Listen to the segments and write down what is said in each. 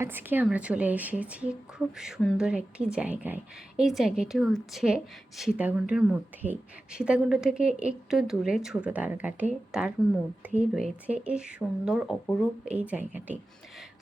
আজকে আমরা চলে এসেছি খুব সুন্দর একটি জায়গায়। এই জায়গাটি হচ্ছে সীতাকুণ্ডের মধ্যেই। সীতাকুণ্ড থেকে একটু দূরে ছোট দ্বারঘাটে তার মধ্যেই রয়েছে এই সুন্দর অপরূপ এই জায়গাটি।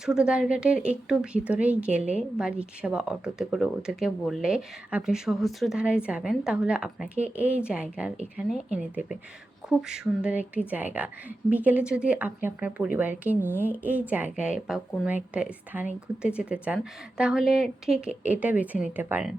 ছোট দ্বারঘাটের একটু ভিতরেই গেলে বা রিক্সা বা অটোতে করে ওদেরকে বললে আপনি সহস্রধারায় যাবেন, তাহলে আপনাকে এই জায়গার এখানে এনে দেবে। খুব সুন্দর একটি জায়গা। বিকেলে যদি আপনি আপনার পরিবারকে নিয়ে এই জায়গায় বা কোনো একটা স্থানে ঘুরতে যেতে চান, তাহলে ঠিক এটা বেছে নিতে পারেন।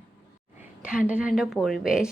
ঠান্ডা ঠান্ডা পরিবেশ,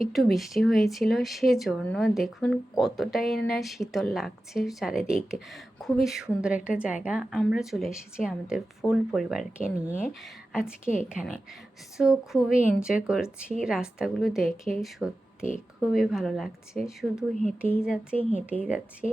একটু বৃষ্টি হয়েছিল সেজন্য দেখুন কতটাই না শীতল লাগছে চারিদিক। খুবই সুন্দর একটা জায়গা। আমরা চলে এসেছি আমাদের ফুল পরিবারকে নিয়ে আজকে এখানে। সো খুবই এনজয় করছি রাস্তাগুলো দেখে, সত্যি খুবই ভালো লাগছে। শুধু হেঁটেই যাচ্ছি হেঁটেই যাচ্ছি।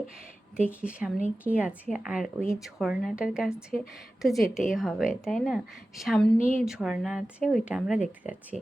দেখি সামনে কি আছে, আর ওই ঝর্ণাটার কাছে তো যেতেই হবে, তাই না? সামনে ঝর্ণা আছে, ওইটা আমরা দেখতে যাচ্ছি।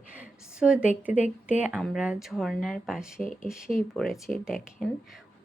সো দেখতে দেখতে আমরা ঝর্ণার পাশে এসেই পড়েছি, দেখেন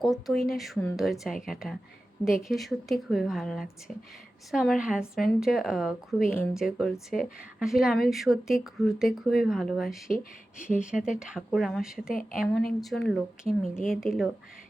কতই না সুন্দর জায়গাটা। দেখে সত্যি খুবই ভালো লাগছে। সো আমার হাজব্যান্ড খুবই এনজয় করছে। আসলে আমি সত্যি ঘুরতে খুবই ভালোবাসি। সেই সাথে ঠাকুর আমার সাথে এমন একজন লোককে মিলিয়ে দিল,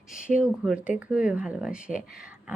সেও ঘুরতে খুবই ভালোবাসে।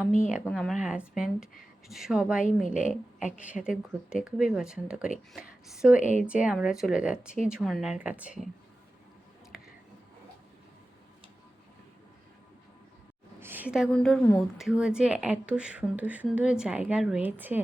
আমি এবং আমার হাজব্যান্ড সবাই মিলে একসাথে ঘুরতে খুবই পছন্দ করি। সো এই যে আমরা চলে যাচ্ছি ঝর্নার কাছে। সীতাকুণ্ডর মধ্যেও যে এত সুন্দর সুন্দর জায়গা রয়েছে,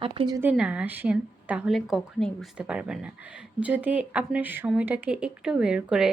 আপনি যদি না আসেন, তাহলে কখনোই বুঝতে পারবেন না। যদি আপনার সময়টাকে একটু বের করে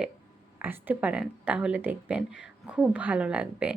আসতে পারেন, তাহলে দেখবেন খুব ভালো লাগবে।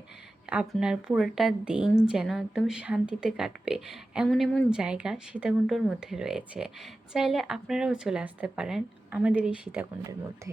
আপনার পুরোটা দিন যেন একদম শান্তিতে কাটবে। এমন এমন জায়গা সীতাকুণ্ডর মধ্যে রয়েছে। চাইলে আপনারাও চলে আসতে পারেন আমাদের এই সীতাকুণ্ডের মধ্যে।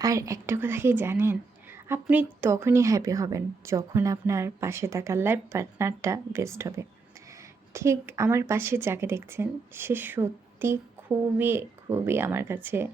আর একটা কথা কি জানেন? আপনি তখনই হ্যাপি হবেন যখন আপনার পাশে থাকা লাইফ পার্টনারটা বেস্ট হবে। ঠিক আমার পাশে যাকে দেখছেন, সে সত্যি খুবই খুবই আমার কাছে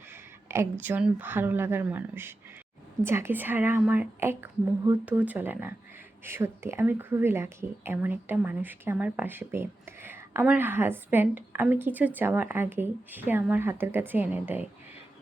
একজন ভালো লাগার মানুষ। যাকে ছাড়া আমার এক মুহূর্তও চলে না। সত্যি আমি খুবই লাকি এমন একটা মানুষকে আমার পাশে পেয়ে। আমার হাজব্যান্ড আমি কিছু যাওয়ার আগেই সে আমার হাতের কাছে এনে দেয়।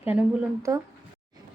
কেন বলুন তো?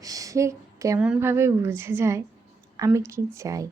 সে কেমনভাবে বুঝে যায়, আমি কি চাই?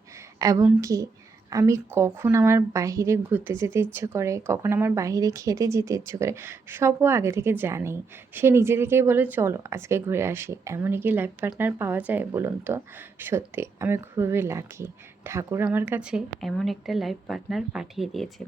এবং কি আমি কখন আমার বাহিরে ঘুরতে যেতে ইচ্ছে করে, কখন আমার বাহিরে খেতে যেতে ইচ্ছে করে সবও আগে থেকে জানেই। সে নিজে থেকেই বলে, চলো, আজকে ঘুরে আসি। এমনই কি লাইফ পার্টনার পাওয়া যায় বলুন তো? সত্যি, আমি খুবই লাকি ঠাকুর আমার কাছে এমন একটা লাইফ পার্টনার পাঠিয়ে দিয়েছে।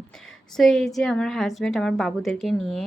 সো এই যে আমার হাজব্যান্ড আমার বাবুদেরকে নিয়ে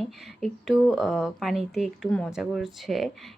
একটু পানিতে একটু মজা করছে,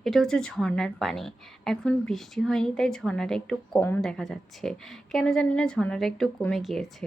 এটা হচ্ছে ঝর্নার পানি। এখন বৃষ্টি হয়নি, তাই ঝর্নাটা একটু কম দেখা যাচ্ছে। কেন জানি না ঝর্নাটা একটু কমে গিয়েছে।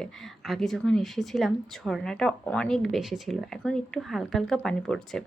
আগে যখন এসেছিলাম ঝর্নাটা অনেক বেশি ছিল। এখন একটু হালকা হালকা পানি পড়ছে।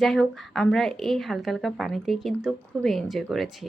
যাই হোক, আমরা এই হালকা হালকা পানিতেই কিন্তু খুবই এনজয় করেছি।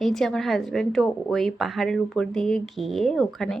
এই যে আমার হাজব্যান্ডও ওই পাহাড়ের উপর দিয়ে গিয়ে ওখানে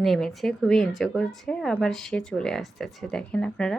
নেমেছে, খুবই এনজয় করছে। আবার সে চলে আসতেছে, দেখেন আপনারা,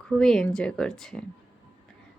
খুবই এনজয় করছে।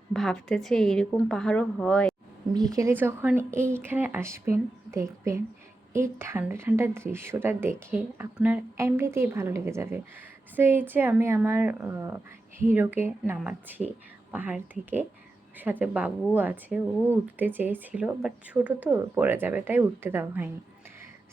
ভাবতেছে এইরকম পাহাড়ও হয়। বিকেলে যখন এইখানে আসবেন, দেখবেন এই ঠান্ডা ঠান্ডা দৃশ্যটা দেখে আপনার এমনিতেই ভালো লেগে যাবে। সো এই যে আমি আমার হিরোকে নামাচ্ছি পাহাড় থেকে। সাথে বাবুও আছে, ও উঠতে চেয়েছিল বাট ছোট তো, পড়ে যাবে, তাই উঠতে দেওয়া হয়নি।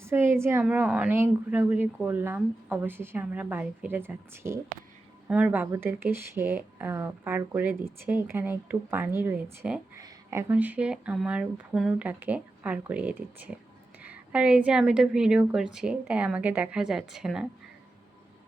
সো এই যে আমরা অনেক ঘোরাঘুরি করলাম, অবশেষে আমরা বাড়ি ফিরে যাচ্ছি। আমার বাবুদেরকে সে পার করে দিচ্ছে, এখানে একটু পানি রয়েছে। এখন সে আমার ভুনুটাকে পার করিয়ে দিচ্ছে। আর এই যে আমি তো ভিডিও করছি, তাই আমাকে দেখা যাচ্ছে না।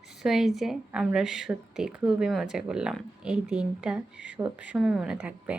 সো এই যে আমরা সত্যি খুবই মজা করলাম। এই দিনটা সব সময় মনে থাকবে।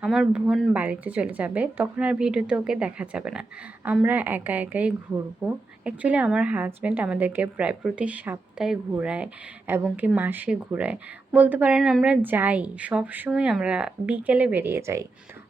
আমার বোন বাড়িতে চলে যাবে, তখন আর ভিডিওতে ওকে দেখা যাবে না। আমরা একা একাই ঘুরবো। অ্যাকচুয়ালি আমার হাজব্যান্ড আমাদেরকে প্রায় প্রতি সপ্তাহে ঘোরায় এবং কি মাসে ঘোরায়। বলতে পারেন আমরা যাই সব সময় আমরা বিকেলে বেরিয়ে যাই।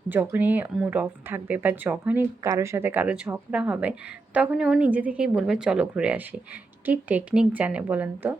যখনই মুড অফ থাকবে বা যখনই কারোর সাথে কারও ঝগড়া হবে, তখনই ও নিজে থেকেই বলবে, চলো ঘুরে আসি। কী টেকনিক জানে বলেন তো?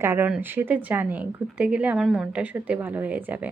কারণ সে তো জানে, ঘুরতে গেলে আমার মনটা সত্যি ভালো হয়ে যাবে।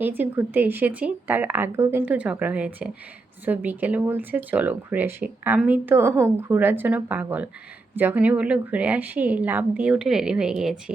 এই যে ঘুরতে এসেছি, তার আগেও কিন্তু ঝগড়া হয়েছে। সো বিকেলে বলছে, চলো ঘুরে আসি। আমি তো ঘোরার জন্য পাগল। যখনই বলল, ঘুরে আসি? লাভ দিয়ে উঠে রেডি হয়ে গিয়েছি।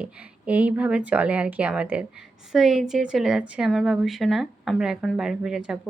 এইভাবে চলে আর কি আমাদের। সো এই যে চলে যাচ্ছে আমার বাবুসোনা, আমরা এখন বাড়ি ফিরে যাব।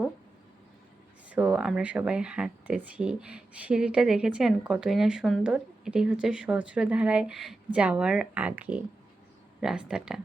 সো আমরা সবাই হাঁটতেছি। সিঁড়িটা দেখেছেন কতই না সুন্দর? এটাই হচ্ছে সহস্রধারায় যাওয়ার আগে রাস্তাটা।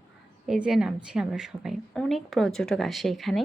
এই যে নামছি আমরা সবাই। অনেক পর্যটক আসে এখানে।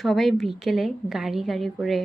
সবাই বিকেলে গাড়ি গাড়ি করে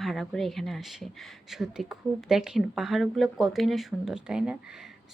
ভাড়া করে এখানে আসে। সত্যি খুব দেখেন পাহাড়গুলো কতই না সুন্দর, তাই না?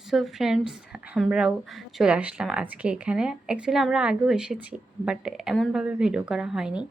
সো ফ্রেন্ডস, আমরাও চলে আসলাম আজকে এখানে। অ্যাকচুয়ালি আমরা আগেও এসেছি, বাট এমনভাবে ভিডিও করা হয়নি।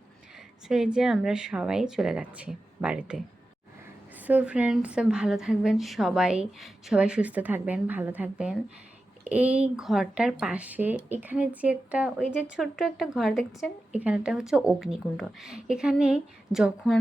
সো এই যে আমরা সবাই চলে যাচ্ছি বাড়িতে। সো ফ্রেন্ডস, ভালো থাকবেন সবাই। সবাই সুস্থ থাকবেন, ভালো থাকবেন। এই ঘরটার পাশে এখানে যে একটা, ওই যে ছোট্ট একটা ঘর দেখছেন? এখানেটা হচ্ছে অগ্নিকুণ্ড। এখানে যখন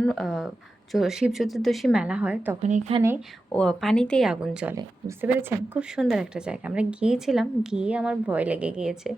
শিব চতুর্দশী মেলা হয়, তখন এখানে পানিতেই আগুন জ্বলে। বুঝতে পেরেছেন? খুব সুন্দর একটা জায়গা। আমরা গিয়েছিলাম, গিয়ে আমার ভয় লেগে গিয়েছে।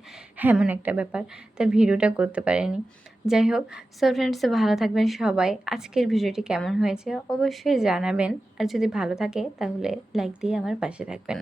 এমন একটা ব্যাপার। তাই ভিডিওটা করতে পারিনি। যাই হোক সো ফ্রেন্ডস ভালো থাকবেন সবাই। আজকের ভিডিওটি কেমন হয়েছে অবশ্যই জানাবেন। আর যদি ভালো থাকে, তাহলে লাইক দিয়ে আমার পাশে থাকবেন।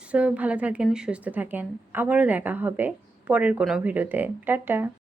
সো ভালো থাকেন, সুস্থ থাকেন। আবারও দেখা হবে পরের কোনো ভিডিওতে। টাটা!